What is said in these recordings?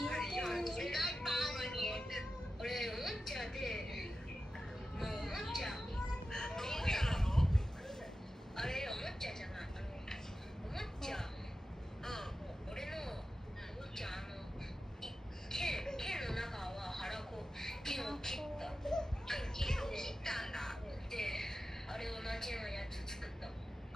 Yeah.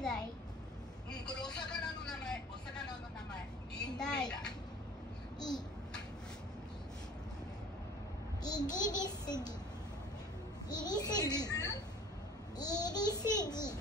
目鯛うんこれお魚の名前お魚の名前。イギリスギ。イリスギ。イリスギ。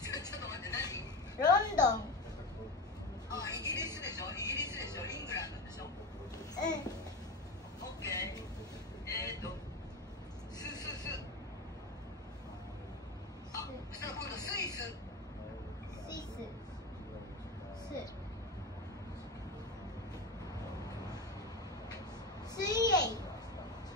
ちょっと待って何？ロンドン。あイギリスでしょ？イギリスでしょ？イングランドでしょ？うん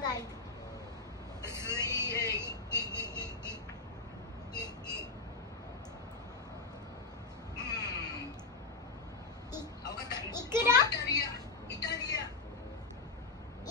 だい。いいいいいいいうん。あ分かったいくら？イタリア。イタリア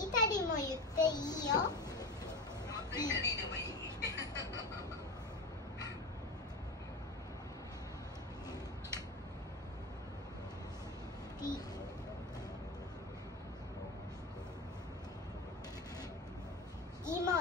イタリも言っていいよ。もっとイタリでもいい。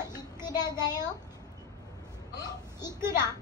いくらだよ？あいくら？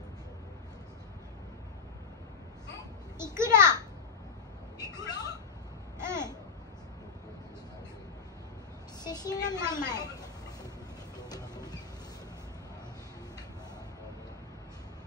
いくら？いくら？うん。寿司の名前。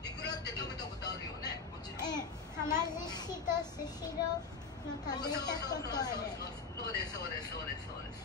いくらって食べたことあるよね？もちろん。うん。はま寿司と寿司ローの食べたことある。そうですそうですそうですそうです。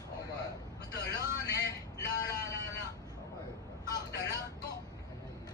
あとはラーね。ラーラーラーラー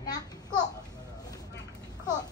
ラッコ。こ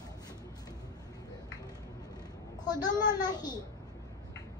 子供の日。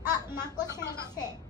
あまこ先生。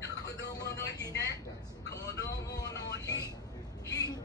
子供の日ね子供の日日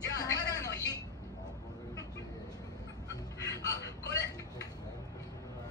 じゃあただの日あこれ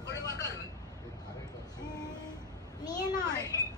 これわかるうん見えない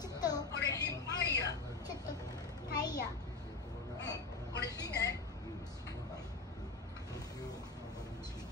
ちょっとこれヒパイヤちょっとタイヤうんこれ火ね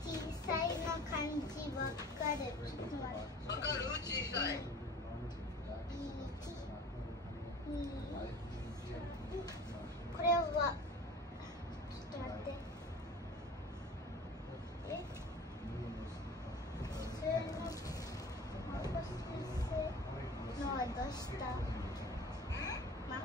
小さいの漢字わかるちょっと待ってわかる小さいうん？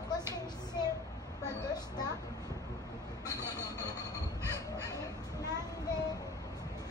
こ先生はどうしたえなんで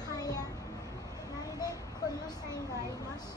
はやなんでこのサインがあります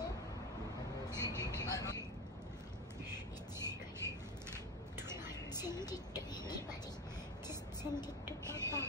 Do not send it to anybody. Just send it to Papa.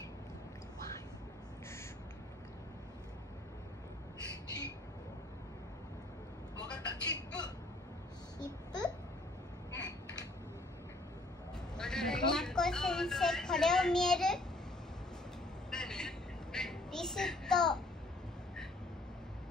火わかったチップヒップうんマコ先生、これを見える何リスト。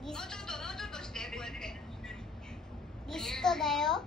リスもうちょっともうちょっとしてこうやってリストだよ。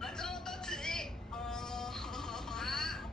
松本辻おーあ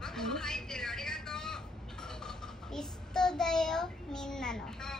マコも入ってるありがとうリストだよ、みんなの。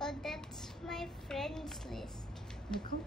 Oh, that's my friends list. Nicole?